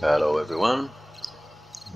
Hello everyone,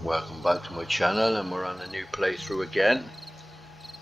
welcome back to my channel and we're on a new playthrough again.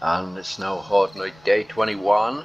And it's now horde Night Day 21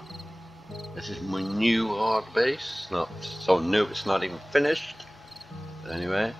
this is my new horde base, not so new it's not even finished. But anyway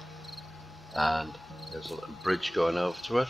and there's a little bridge going over to it.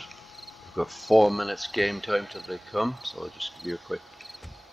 We've got four minutes game time till they come so I'll just give you a quick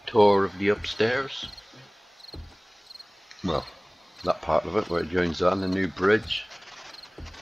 tour of the upstairs. Well that part of it where it joins on the new bridge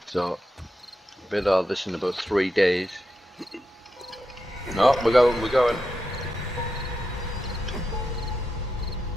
so build uh, all this in about three days. No we're going we're going.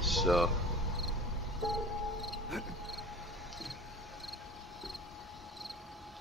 So.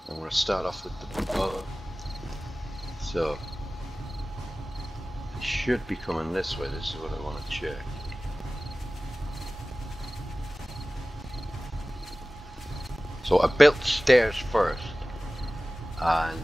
I'm going to start off with the bow so it should be coming this way this is what I want to check So I built stairs first and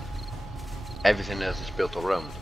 everything else is built around it.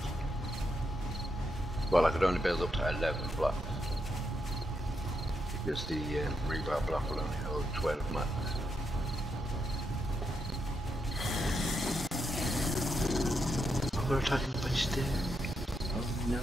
Well, I could only build up to 11 blocks because the um, rebar block will only hold 12 max. Oh, they're attacking by stairs. Oh no.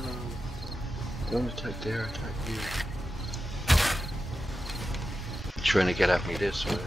Don't attack there, attack you. Trying to get at me this way.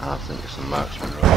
I think it's a marksman rifle.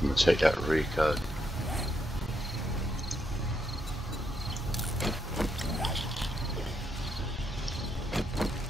I'm gonna take that recode.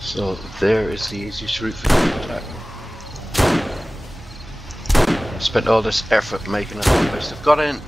So there is the easiest route for the attack. Spent all this effort making a place. They've got in.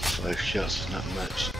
Five shots is not much.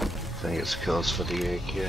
I think it's calls for the AK.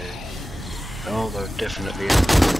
Oh, they're definitely in.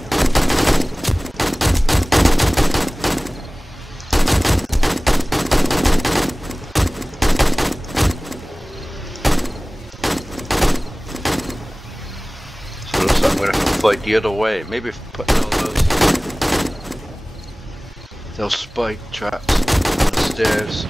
So it looks like the other way. Maybe putting all those those spike traps on the stairs.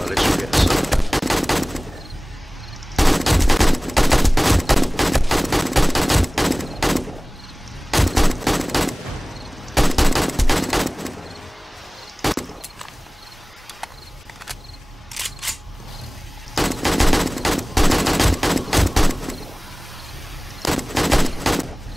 At least we're getting some of that.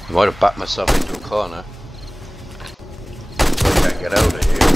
I might have backed myself into a corner. I can't get out of here.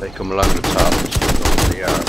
They come along the top, just go over the yard.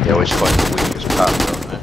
They always find the weakest part, don't they?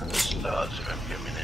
And there's loads of them coming in.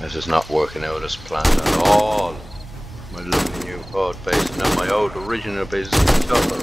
This is not planned at all. My lovely new horde base, now my old original base is in trouble.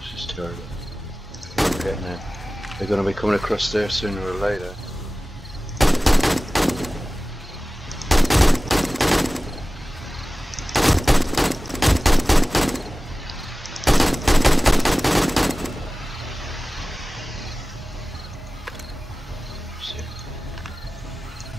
This is terrible. Okay, now they're going to be coming across there sooner or later.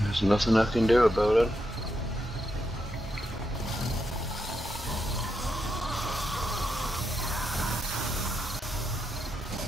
There's nothing I can do about it.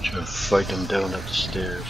Try to fight them down at the stairs.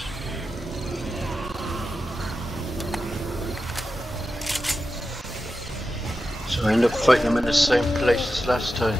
So I end up fighting them in the same place as last time.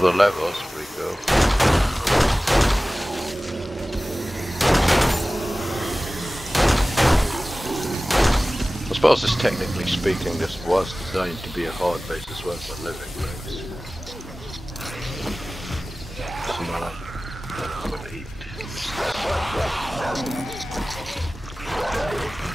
Another level, that's pretty cool. I suppose this technically speaking, this was designed to be a horde base as well a living.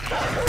I.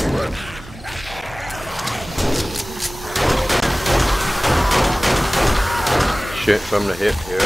shoot from the hip here.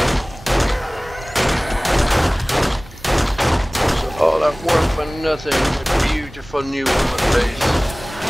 So all that work for nothing, a beautiful new woman face.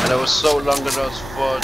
And I was so long that I was fun.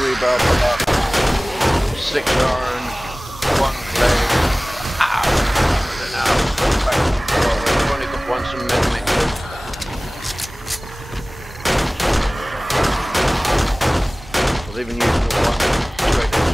Rebound block. Six iron, one play. Ow! And. Back. I've only got one. Even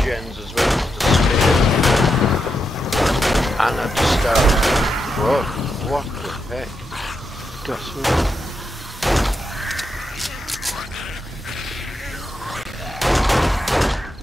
gens as well. And I just what the heck?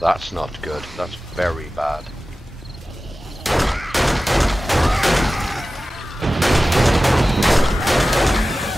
That's not good. That's very bad.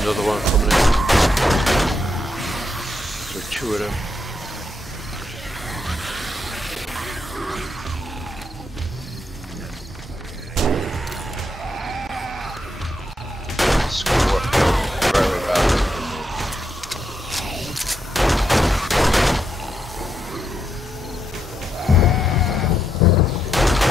Another one coming in. So two of them.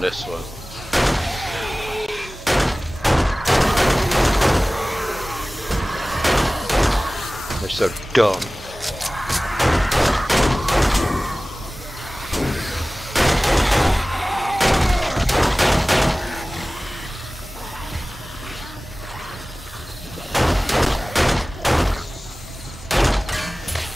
This one.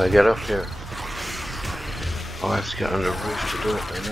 I get up here? Oh, I have to get on the roof to do it then.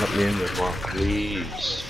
Let me in with one, please.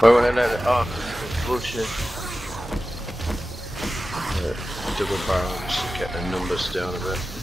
Why would I let it off? bullshit. Uh, double barrel, just to get the numbers down a bit.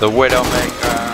The Widowmaker!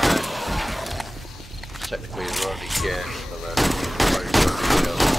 Technically it's already dead,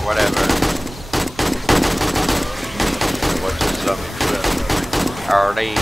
whatever. What's the zombie? Already.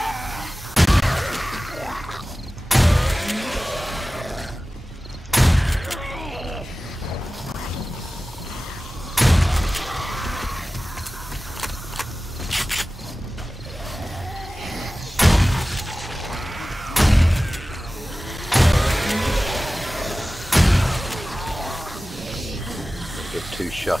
shut.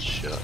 Shut.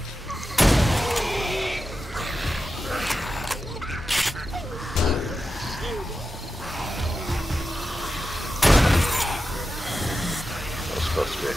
That's supposed to be a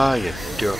Ah, you dirt.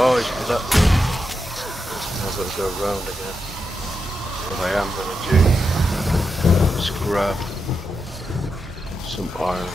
Oh, he's that. I've got to go around again. What I am going to do is grab some iron.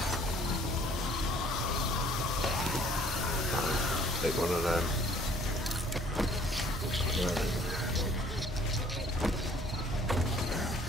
Take one of them.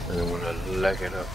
And then gonna leg it up,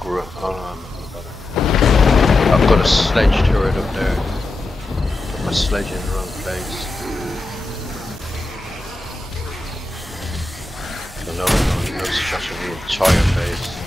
grab. Oh, I've got a sledge turret up there. Put my sledge in the wrong place. another one that's shutting the entire base.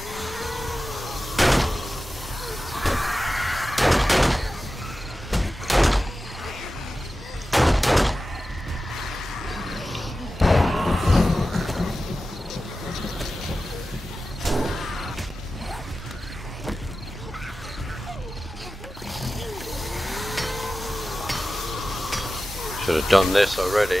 Should have done this already.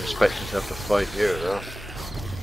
Expecting to have to fight here though.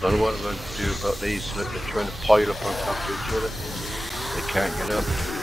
Don't know what I'm going to do about these. Look, they're trying to pile up on top of each other. They can't get up.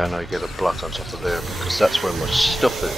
can On top of there because that's where my stuff is.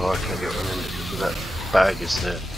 Oh, I can't get one in because that bag is there.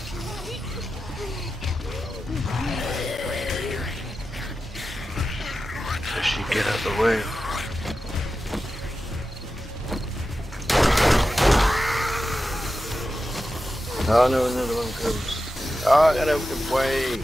Oh, get out the way!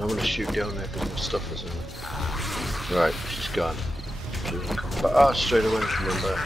I'm gonna shoot down there because my stuff is in. Right, she's gone. She come back. Oh, straight away, remember.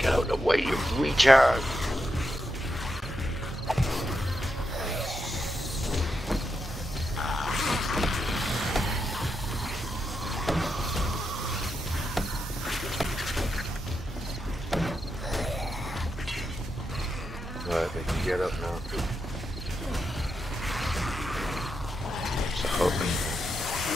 Get out of the way, you retard!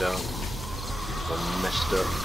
I messed up.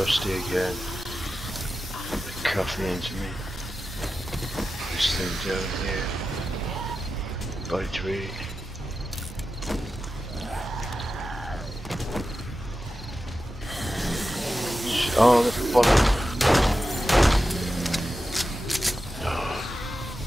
Thirsty again. The Coffee into me. This thing down here. Body to eat. Oh, the bottom.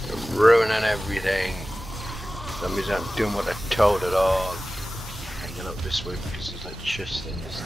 You're ruining everything. That means I'm doing what I told at all. Hanging up this way because there's like chest things.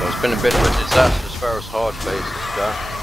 So it's been a bit of a disaster as far as hard.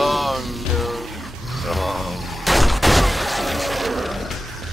Oh no. Oh.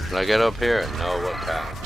Can I get up here? No, what can?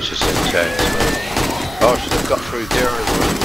Which is intense. Oh, should have got through there as well.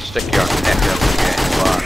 Stick your neck out again, but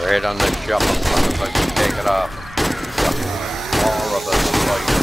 you're head on the I can take it off. Got More of us like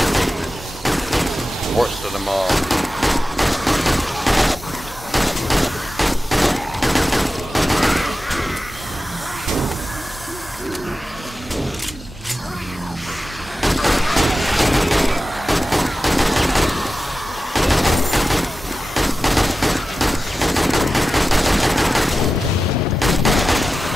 worst of them all.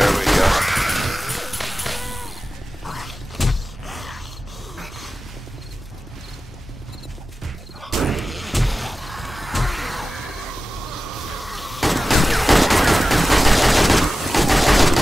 There we go.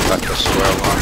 Back to square one.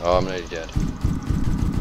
Oh, I'm nearly dead.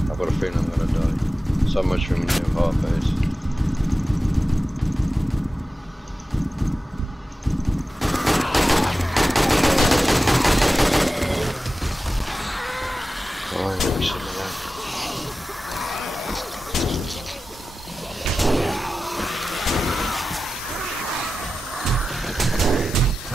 I've got a feeling I'm gonna die. So much for my new horde base. Oh, give me some of that.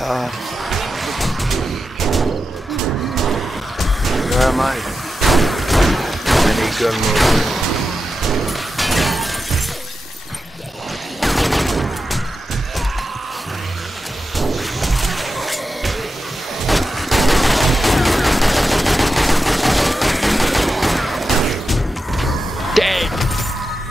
Ah. Where am I? I need gun mode.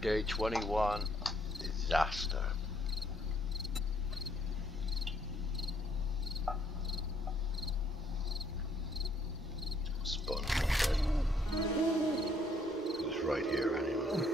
Day 21. Disaster. Spun on my head. It's right here anyway.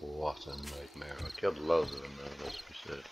What a nightmare. I killed loads of them now, let's be said.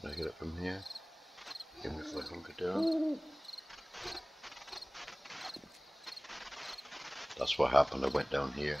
Can I get it from here? Give me if I hunker down. What happened, I went down here.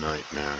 Nightmare.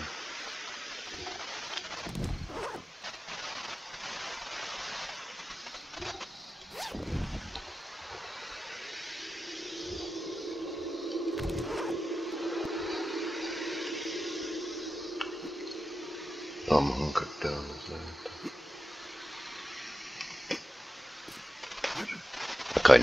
I'm hunkered down as well.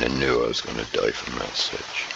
I kinda knew I was gonna die from that switch.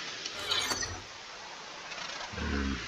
Um,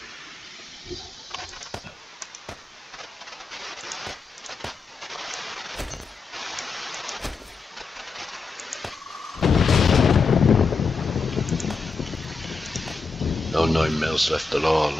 No nine mils left at all.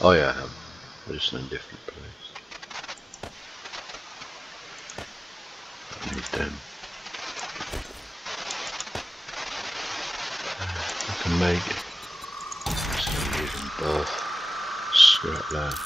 Oh yeah, I have. But it's in a different place. them. I can make it. So both. Scrap that.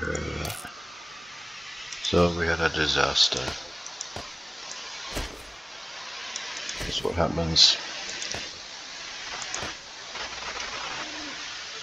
That. So we had a disaster. That's what happens.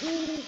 You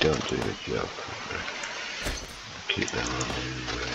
don't do the job Keep them on anyway.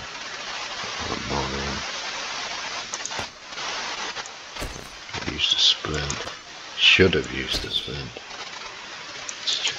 Put more in. I used the splint. Should have used the splint. It's.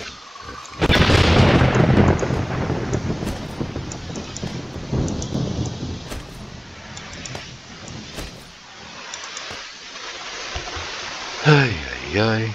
Ay, ay, ay.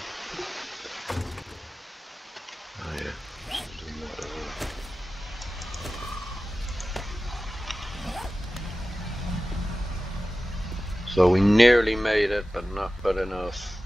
Oh yeah, something that over. So we nearly made it, but not good enough.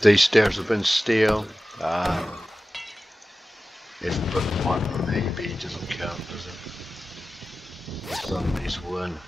These stairs have been steel. Ah. If but one maybe doesn't count, does it? It's on this one.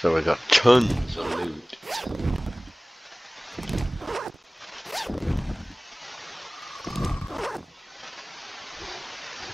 So we got tons of loot.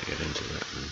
Get into that room.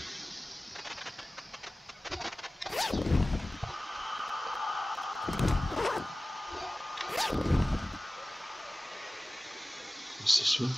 What's this one?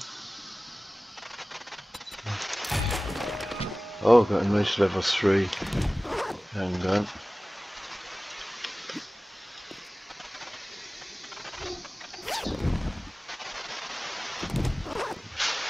Level 3 handgun.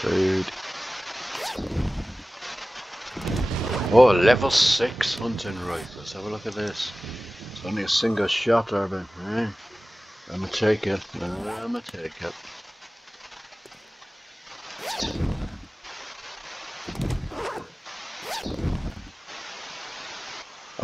Food. Oh, level 6 hunting rifle. Let's have a look at this. It's only a single shot, Urban. Eh? I'ma take it. I'ma take it.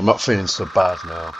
I'm not feeling so bad now.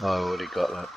Oh, I already got that.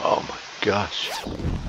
Oh my gosh.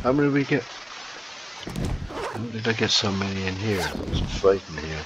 How many did we get? How did I get so many in here? Fight in here.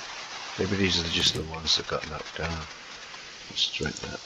Maybe these are just the ones that got knocked down. Let's drink that.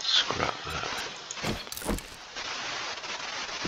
Scrap that.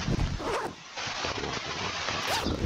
I want the one bottle.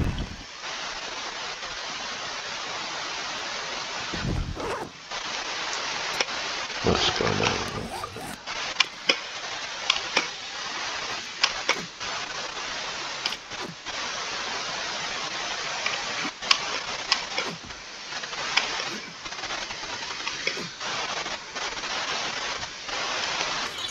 What's going on?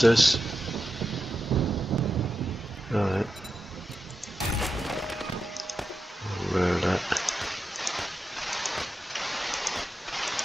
This? Alright. Where that?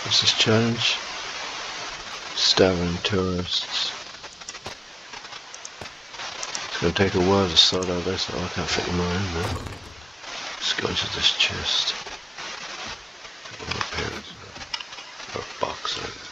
What's this challenge? Starving tourists. It's gonna take a while to sort out this. Oh, I can't fit them all in there. Let's go into this chest. Or appearance. Or box. Or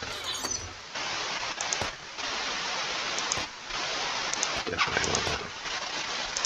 Definitely want that.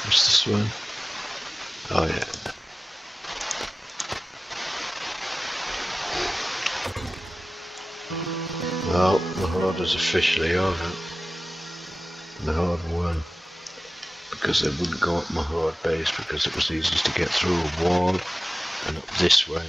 What's this one? Oh yeah. Well, the horde is officially over. The horde won. Because they wouldn't go up my horde base because it was easiest to get through a wall and up this way.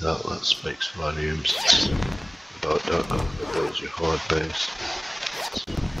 That, that speaks volumes about don't overbuild your horde base.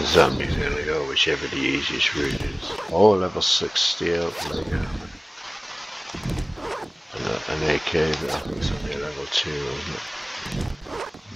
The zombies gonna go whichever the easiest route is. Oh, level 6 steel, leg armor. And a- an AK, but I think it's only level 2, isn't it?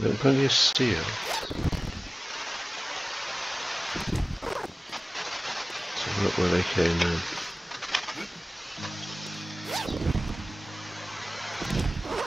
There's plenty of steel. So look where they came in.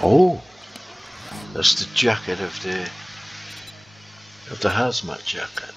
Oh, that's the jacket of the of the hazmat jacket.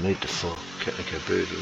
I need the full kit and caboodle.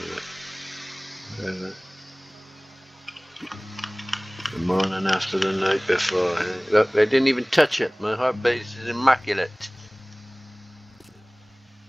The morning after the night before. Eh? Look, they didn't even touch it. My horde base is immaculate.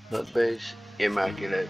Horde base, immaculate.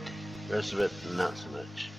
Rest of it, not so much.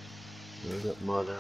We've got more than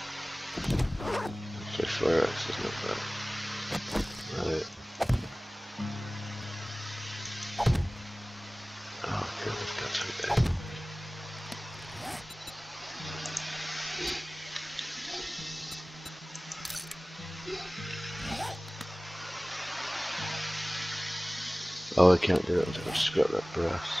I can't do it until I scrap that brass.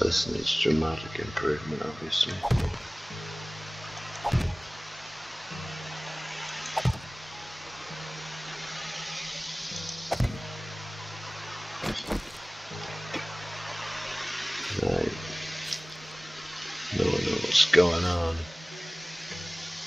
This needs dramatic improvement, obviously.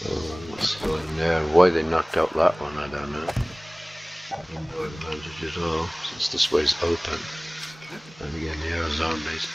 Oh, why they knocked out that one, I don't know. No advantage at all, since this way's open. And again, the air base.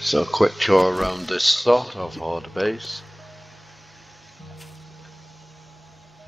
So a quick tour around this sort of horde base.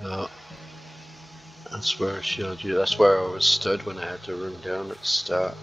Yeah. That's where I showed you, that's where I was stood when I had to run down at the start.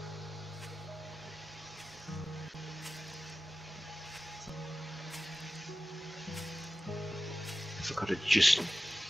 Just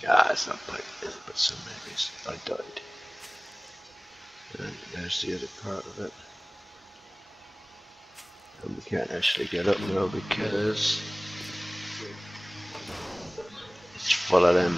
Ah, it's not quite this, but some maybe I died. And there's the other part of it. And we can't actually get up now because it's full of them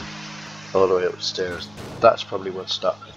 all the way upstairs. That's probably what stopped.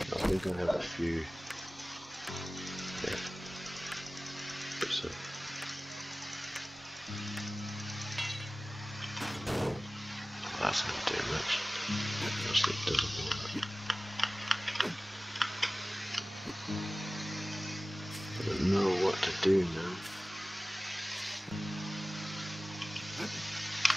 I think I have a few. Yeah.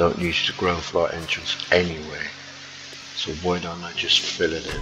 Don't use the ground floor entrance anyway. So why don't I just fill it in?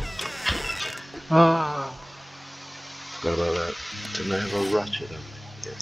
Ah! Forgot about that. Didn't I have a ratchet on me? Yeah.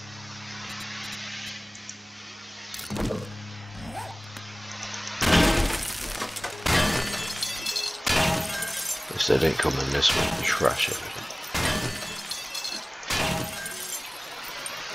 If they didn't come in this one, trash everything.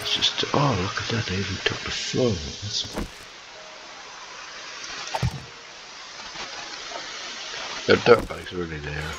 It's just, oh look at that, they even took the floor. That's, the dirt bike's really there.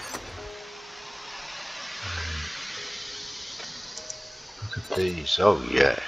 Look at these, oh yeah.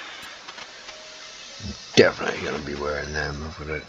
Definitely gonna be wearing them. I've got, a,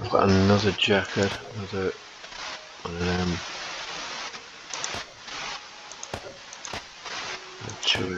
I've got another jacket, another one of them.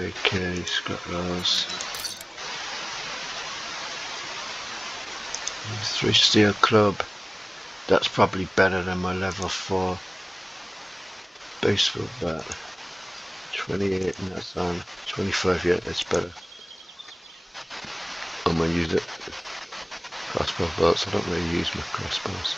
AKs, got those. Three steel club. That's probably better than my level 4 baseball bat. 28 and that's on. 25 yet, yeah, that's better. I'm gonna use it. Crossbow bolts, I don't really use my crossbows.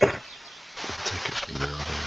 I'll take it from now then.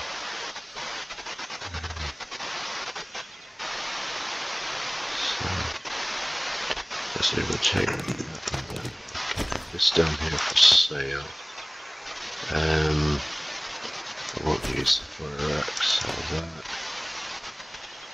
So, let's see we'll take this down here for sale. Um, I won't use the fire axe or that.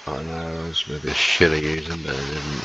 On arrows, maybe I should have used them, but I didn't.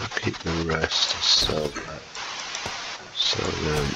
I'll keep the rest so that so then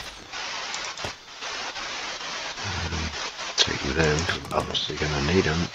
um, take them because I'm obviously gonna need them.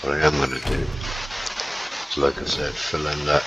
what I am going to do like I said, fill in that.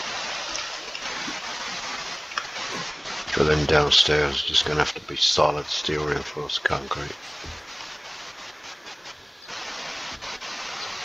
Fill in downstairs, just going to have to be solid steel reinforced concrete.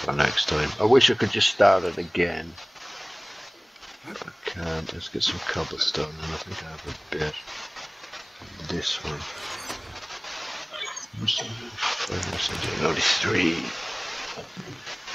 For next time. I wish I could just start it again. I can't. Let's get some cobblestone and I think I have a bit. This one. Only three.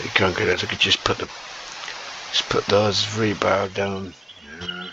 The concrete. I could just put the just put those rebar down. Yeah.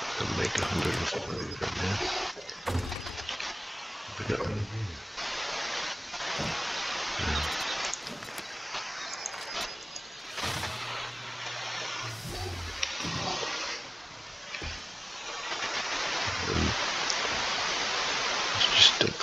I can make a hundred and forty right now.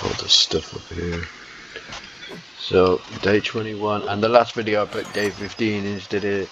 Um, stuff up here. So day 21 and the last video I put day 15 is did it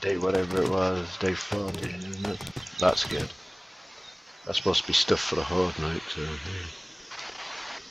day whatever it was, day 14 isn't it? That's good. That's supposed to be stuff for the horde night so yeah.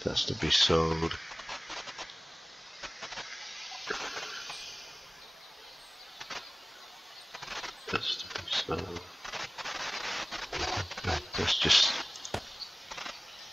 that's to be sold. That's to be sold. That's just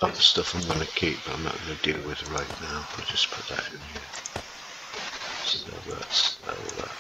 other stuff I'm going to keep, I'm not going to deal with right now. I'll just put that in here. So that's uh, all that.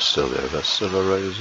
Still there, that's still alright, is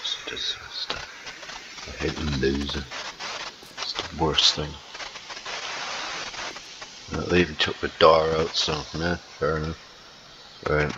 it's a disaster. I hate losing. It's the worst thing. Well, they even took the door out, so, yeah, fair enough. Right.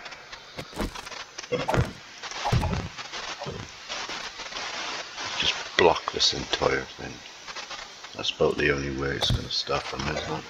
Just block this entire thing. That's about the only way it's going to stop them, isn't it?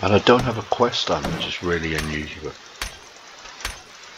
And I don't have a quest on, which is really unusual.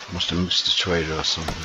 I must have missed a trader or something.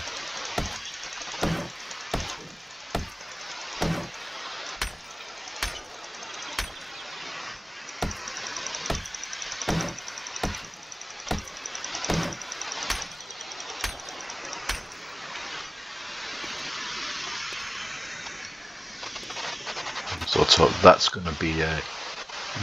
So that's going to be a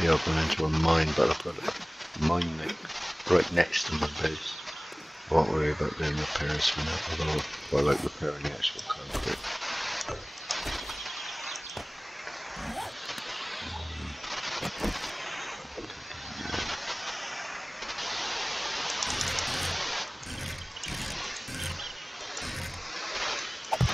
be open into a mine, but I've got a mine right next to my base. Won't worry about doing repairs for now, although I like repairing the actual concrete.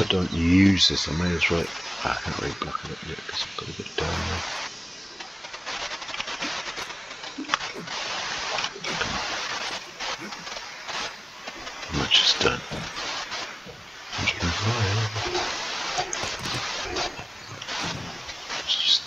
I don't use this, I may as well. I can't really block it up yet because I've got to get down there.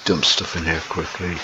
Dump stuff in here quickly.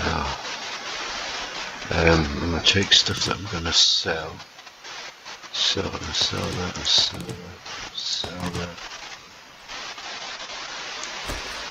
Oh. Um, I'm going to take stuff that I'm going to sell sell that, sell that, sell that, sell that.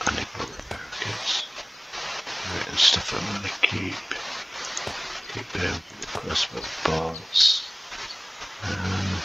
I need more repair kits. Right, and stuff I'm gonna keep. Keep them, crossbow bolts. Um,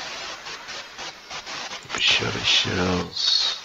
shotty shells.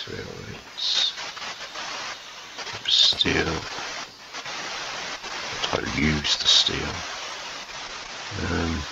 Three oh eights. Steel. I'll use the steel. Um,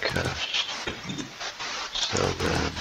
cash. Sell them.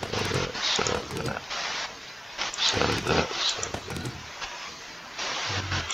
Sell that, sell that. Sell that,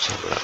that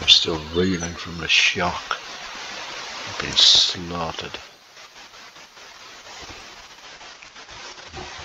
I'm still reeling from the shock of being slaughtered.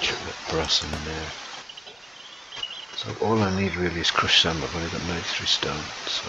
Chuck that brass in there. So all I need really is crushed sand, I've only got 93 stone, so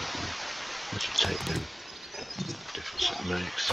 I should take them. Difference it makes.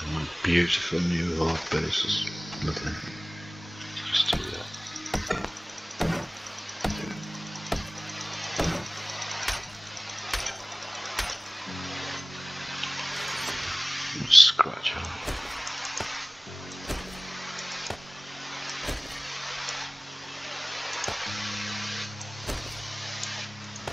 And my beautiful new horde bases. Lovely.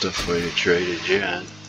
Stuff for you traded, yeah. No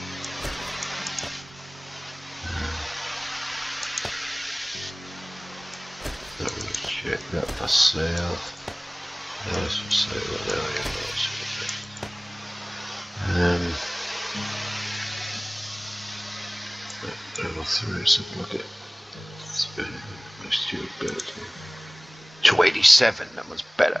287, that was better.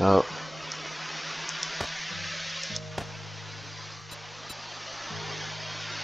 Oh.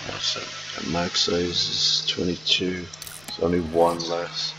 That's it. And max size is 22. It's only one less.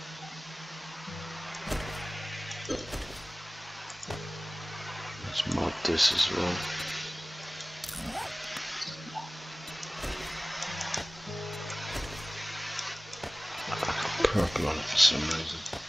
Let's mod this as well. I got purple on it for some reason.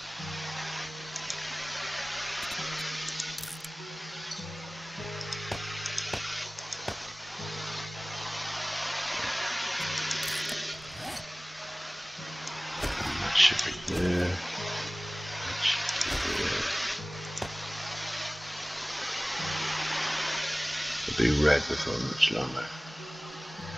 Red before much longer.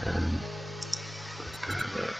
Um, uh, to that.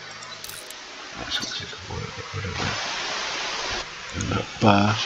That's gonna take a while to get rid of that. And that bad.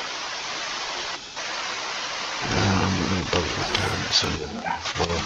Yeah, I'm not gonna bother repairing it, so I'm gonna follow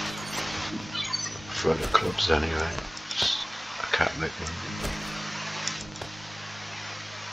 for other clubs anyway. Just, I can't make one.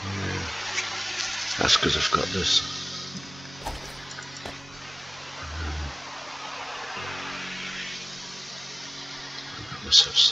Yeah. That's because I've got this.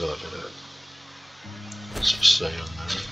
Got myself sorted out. It's for sale now.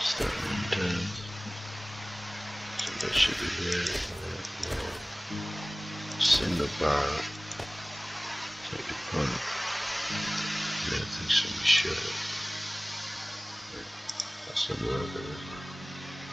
Starting in down. So that should be there. Single barrel. Take a punt. Yeah, I think somebody should have. That's the word of it.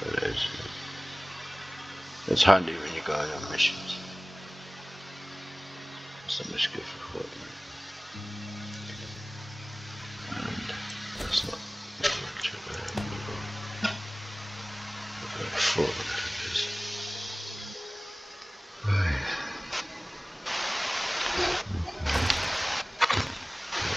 But it's, it's handy when you're going on missions. So much good for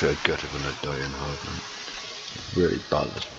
feel gutted when I die in Hardman. It really bothers me.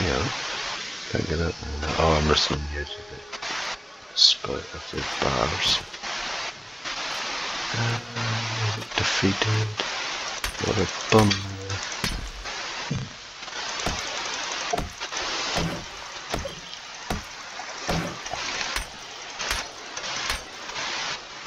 Yeah, can't get out. Oh, I'm edge of it. Spite of the bars. Defeated. What a bum.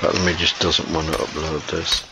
Part of me just doesn't want to upload this.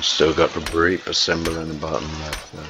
Still got the Reaper symbol in the bottom left there.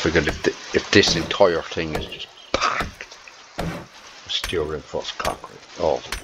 figured if, the, if this entire thing is just packed with reinforced concrete all the way.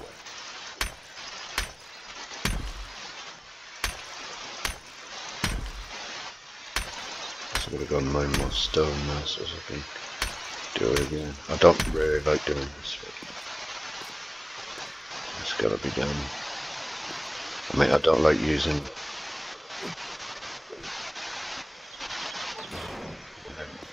And mine more stone masses I think. Do it again. I don't really like doing this but it's gotta be done. I mean I don't like using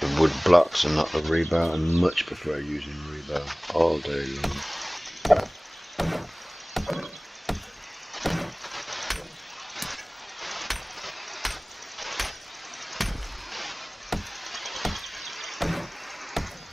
the wood blocks and not the rebar. I much prefer using rebar all day long.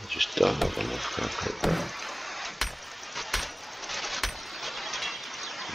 I just don't have enough concrete there.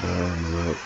Um, right.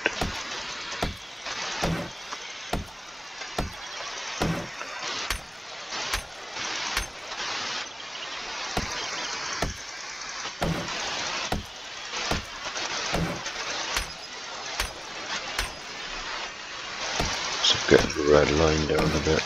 getting the red line down a bit.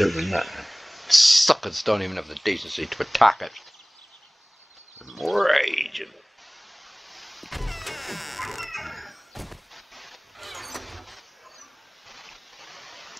That. Suckers don't even have the decency to attack it. I'm raging.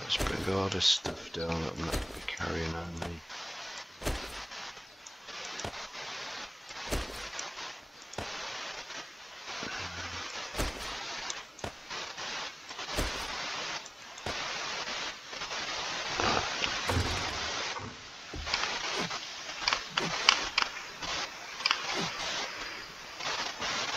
Let's bring all this stuff down that I'm not carrying on me.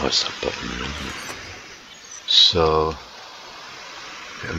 What's that button? So, I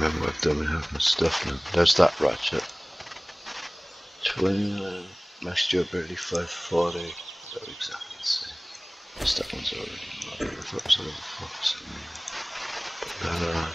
I've done half my stuff now. There's that ratchet. 29, uh, max durability 540. They're exactly the same. Yes, that one's already. I thought it was a. Put that uh, on.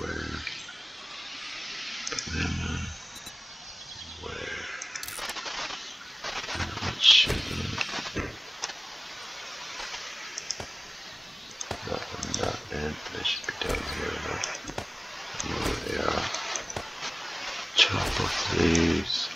Where? Put them on. Where? And that should that and that and they should be down here now. There they are. Chop off these.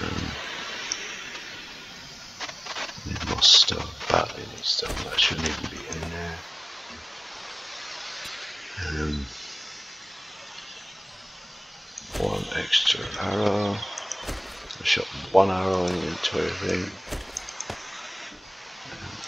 Um, need more stone. Badly need stone. That shouldn't even be in there. Um, one extra arrow. I shot one arrow in the entire thing.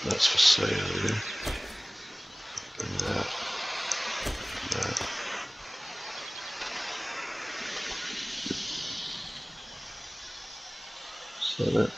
That's for sale, yeah. And that. And that. Sell it.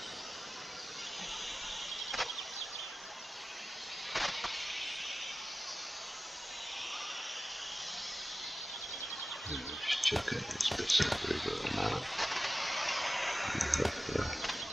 Yeah, Just check out these bits of river and that.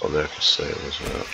Oh, they're for sale as well.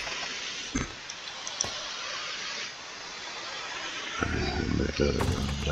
Oh,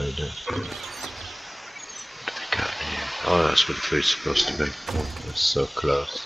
that's what the food's supposed to be. Oh, that's so close.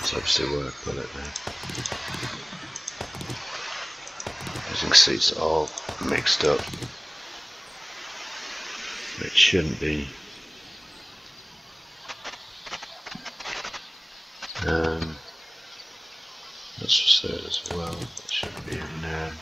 It's obviously where I put it there. As you can see, it's all mixed up. It shouldn't be. Um, that's for sale as well. It should be in there.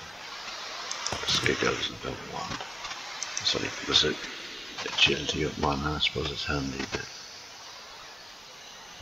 Skiggles and don't want. It's only was it agility of one, I suppose it's handy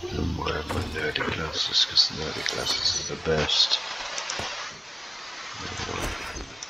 I'm wearing my nerdy glasses because the nerdy glasses are the best.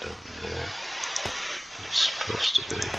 Down there. It's supposed to be.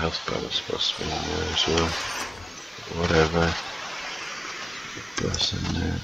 health well. Whatever. Press in there.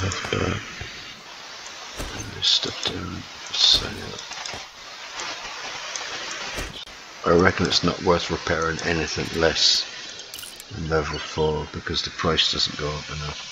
Health bar. There's stuff down. I reckon it's not worth repairing anything less than level 4 because the price doesn't go up enough.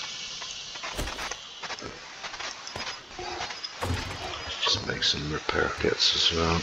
Just make some repair kits as well.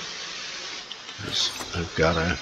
I've got a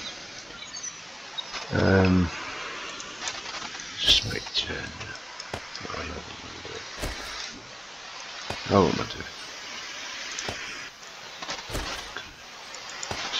um, just make 10. Oh, what am I doing?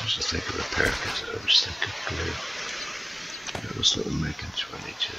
I was think of repair kits, I was thinking glue. It was little making 22.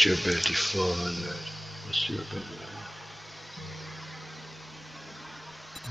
Must durability 400. your durability.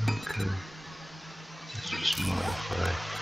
Okay. Let's just modify.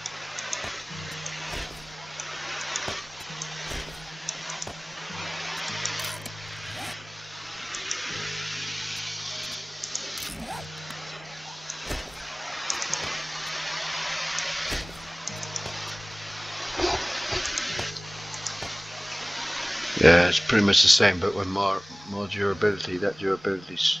It's pretty much the same, but with more more durability. That durability's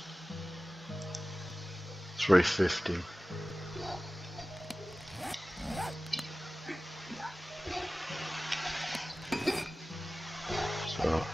350. So,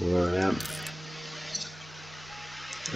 wear them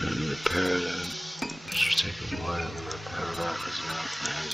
and repair them. Just take a while to repair that as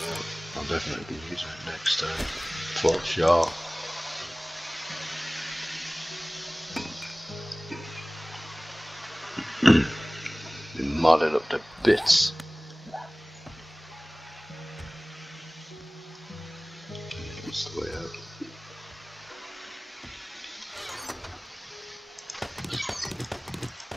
well. I'll definitely be using it next time. Modded up to bits.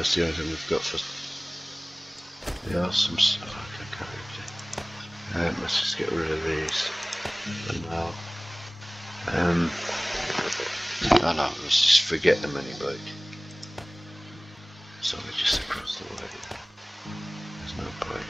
As the only thing we've got for the awesome stuff I can carry um, let's just get rid of these. For now um, oh no let's just forget the mini bike. It's only just across the way. There's no point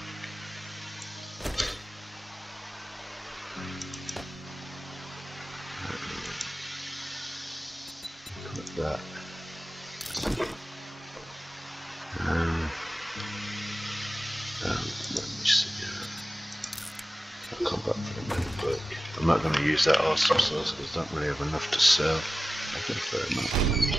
use that awesome sauce because I don't really have enough to sell. I've got a fair amount of money.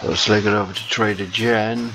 So let's leg it over to Trader Jen.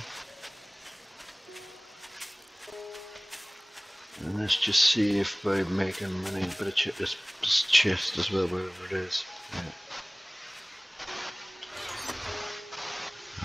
And let's just see if by making money, better check this, chest as well, wherever it is. Yeah.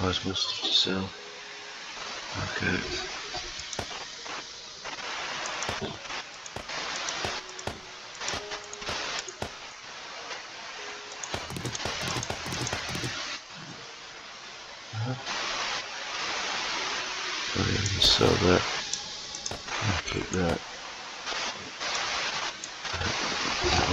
More to sell. Okay. Yeah, sell that. I'll keep that.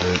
do.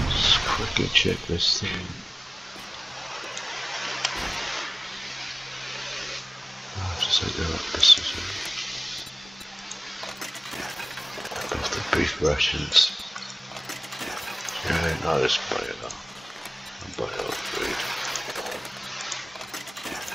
Let's quickly check this thing. Just like that. This is. Off the beef rations. Yeah, no, this buy it all. I'll buy all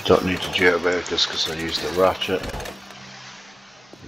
don't need to jailbreak this because I use the ratchet.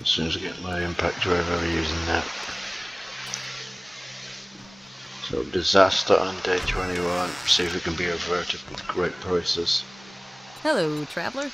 As soon as I get my impact drive, I'll be using that. So disaster on day 21. See if it can be averted with great prices. Hello, traveler.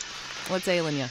What's ailing you?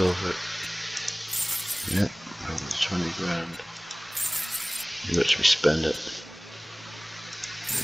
It. Yep, over 20 grand. You watch me spend it.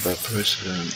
About price them.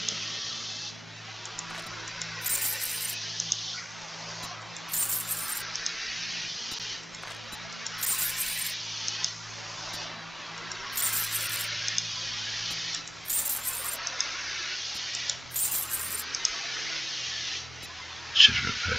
Should repair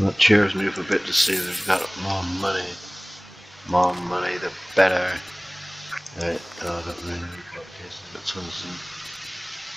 that. That cheers me a bit to see they've got more money. More money, the better. Right, oh, I don't really what cases, but of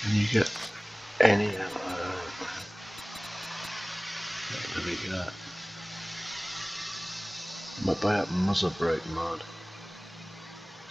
And you get any of uh, Let me get that. I might buy that muzzle brake mod.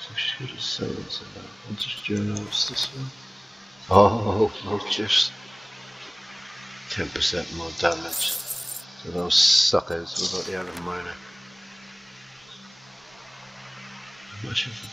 So she could have sold it that. I'll just journals this one. Oh, no, just 10% more damage. Those suckers We've got the other miner. How much of it?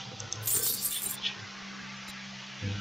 Yeah.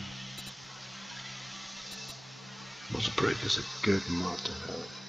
Muzzle brake is a good mod to have.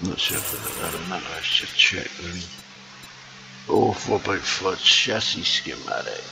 I'm not sure if I've got that other matter I should check. Oh, 4x4 chassis schematic.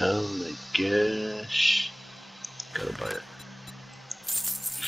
Oh my gosh. Gotta buy it.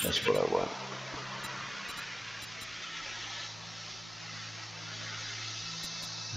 That's what I want.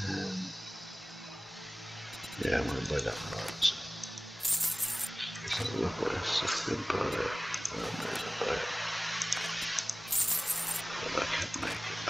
Um, yeah, I'm gonna buy that. Let's have a look at this. If we can buy it. Oh, there's buy it. But I can't make it.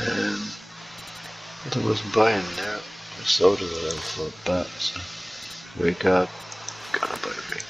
Um, what I was buying there, I sold it at for a bat, so we got gotta buy a big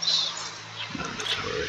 It's, it's mandatory.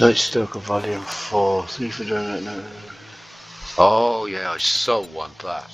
Night Stalker Volume 4. Three for doing it now. Oh yeah, I so want that.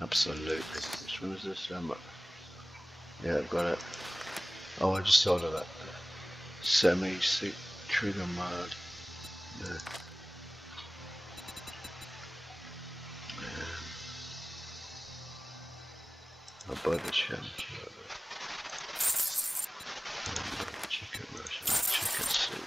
Absolutely. Which one is this? Um, yeah, I've got it. Oh, I just thought of that. Semi trigger mod. Yeah. Buy the sham chicken Russian chicken soup.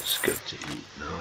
It's good to eat now.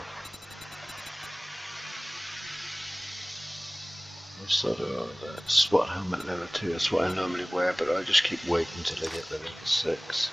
I sort of all that SWAT helmet level 2, that's what I normally wear, but I just keep waiting until I get the level 6.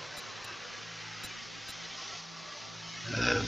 Um,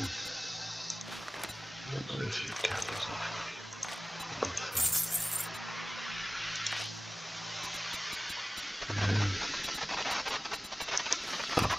I'll blow a few candles off.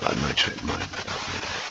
Um, I've got a mine, I don't need it.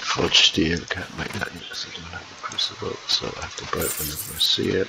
Forged steel, can't make that unless I don't have a crucible, so I have to buy it whenever I see it.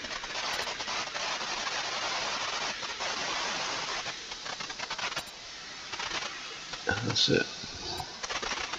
And that's it.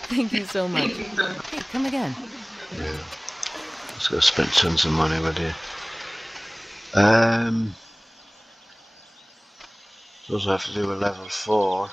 Thank you so much. Hey, come again. Yeah. Just gotta spend tons of money with you. Um Those have to do with level 4.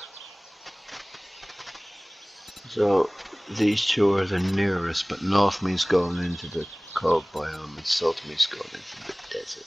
So these two are the nearest, but north means going into the cold biome and south means going into the desert.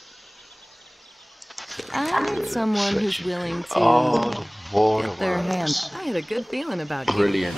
I need someone who's willing to Oh, the get their hands. I had a good feeling about you. Brilliant.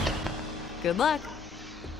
Good luck.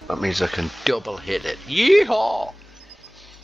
That means I can double hit it. Yeehaw!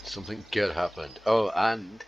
Something good happened. Oh, and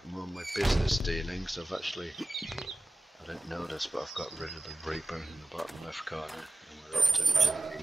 from all my business dealings, I've actually, I didn't notice, but I've got rid of the Reaper in the bottom left corner. And we're up to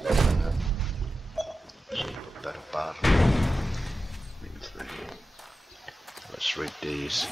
11 now. So a better battle. Means that- Let's read these.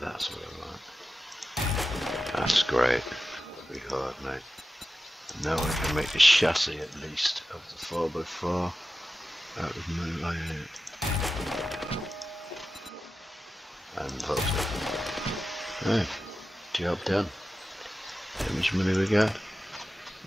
That's what I want. That's great. Be hard, mate. Now I can make a chassis at least of the 4x4 out of my layout. And it. Right, job done. How much money we got?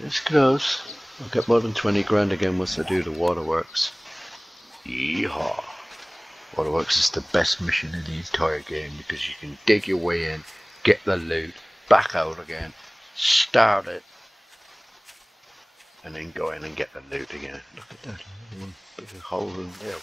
It's close. I'll get more than 20 grand again once I do the waterworks. Yeehaw! Waterworks is the best mission in the entire game because you can dig your way in, get the loot, back out again, start it, and then go in and get the loot again. Look at that, one big hole in there.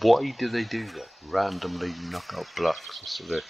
Why do they do that? Randomly knock out blocks instead of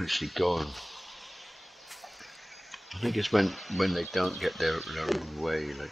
actually going. I think it's when when they don't get their, their own way, like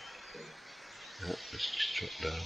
yeah, let's just drop down.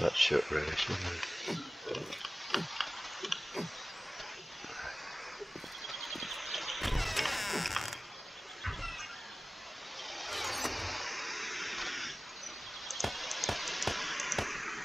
That shit really, shouldn't it?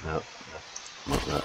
No, not that.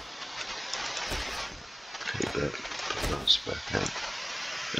Take that, put those back in.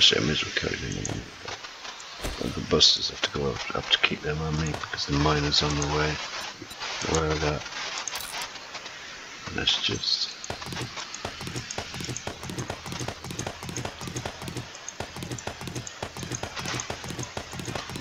The same as we carried in the minute. The busters have to go up, up to keep them on me because the miner's on the way. Aware of that. And let's just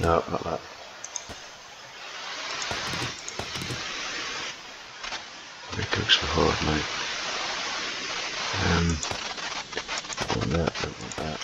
No, not that. Three cooks for hard, mate. Um, want that, don't want that.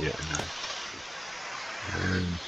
Yeah, no. Um,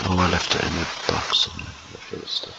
oh, I left it in the box and left other stuff.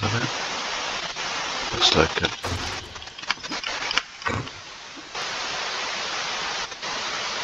Got it? Looks like it.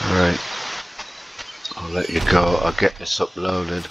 Alright. I'll let you go. I'll get this uploaded.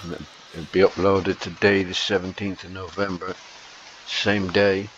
It'll be uploaded today, the 17th of November. Same day.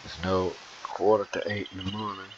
There's no quarter to eight in the morning.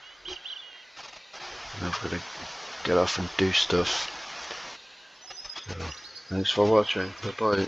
And I've got to get off and do stuff. So, thanks for watching. Bye bye.